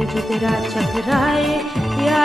तेरा चकराए या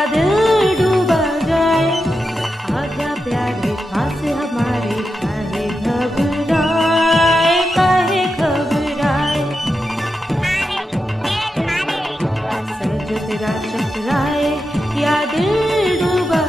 डूबा जाए। आजा प्यारे पास हमारे काहे घबराए काहे घबराए। सर जो तेरा चकराए या डूबा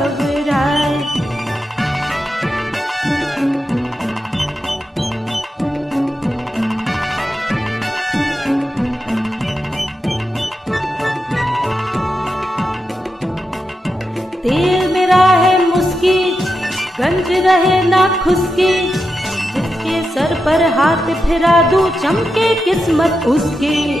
गंज रहे ना खुशकी जिसके सर पर हाथ फिरा दूँ चमके किस्मत उसकी।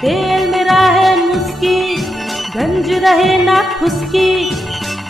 तेल मेरा है मुस्की गंज रहे ना खुशकी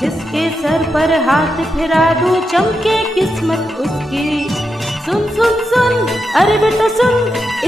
जिसके सर पर हाथ फिरा दूँ चमके किस्मत उसकी। सुन सुन सुन अरे बेटा सुन,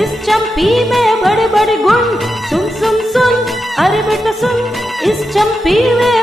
इस चंपी में बड़े बड़े गुण। सुन सुन सुन अरे बेटा सुन, इस चंपी में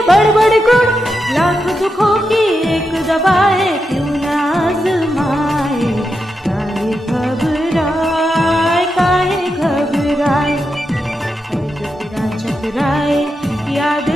या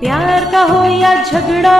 प्यार का हो या झगड़ा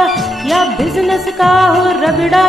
या बिज़नेस का हो रगड़ा,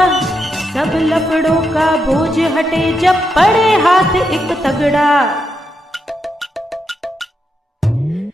सब लफड़ों का बोझ हटे जब पड़े हाथ एक तगड़ा।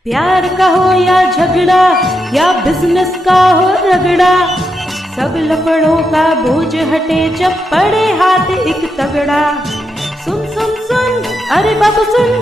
प्यार का हो या झगड़ा या बिज़नेस का हो रगड़ा, सब लफड़ों का बोझ हटे जब पड़े हाथ एक तगड़ा। सुन सुन सुन, अरे बाबू सुन,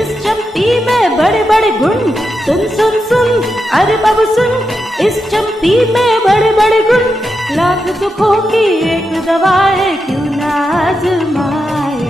इस चंपी में बड़े बड़े गुण सुन सुन सुन अरे बाबू सुन, इस चंपी में बड़े बड़े गुण। लाख दुखों की एक दवा है क्यों ना आजमाए?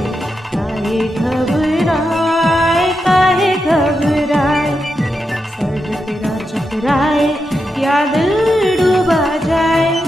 काहे घबराए काहे घबराए? सर जो तेरा चकराए या दिल डूबा जाए।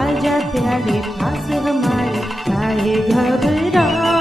आजा प्यारे पास हमारे, काहे घबराए?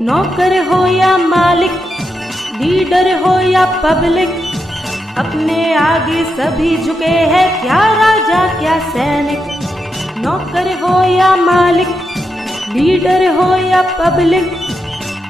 नौकर हो या मालिक, लीडर हो या पब्लिक, अपने आगे सभी झुके हैं, क्या राजा, क्या सैनिक। नौकर हो या मालिक, लीडर हो या पब्लिक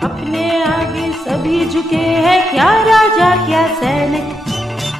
अपने आगे सभी झुके हैं। क्या राजा, क्या सैनिक?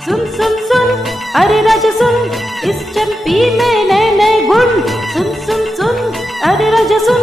सुन सुन सुन, अरे रज, सुन, इस चंपी में नए नए गुण। सुन सुन सुन, अरे रज, सुन,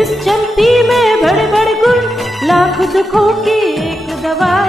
इस चंपी में बड़े बड़े गुण। लाख दुखों की एक दवा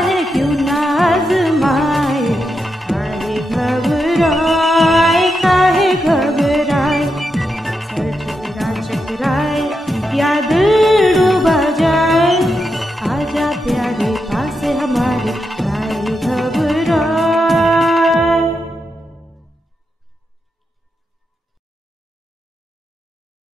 Thank you.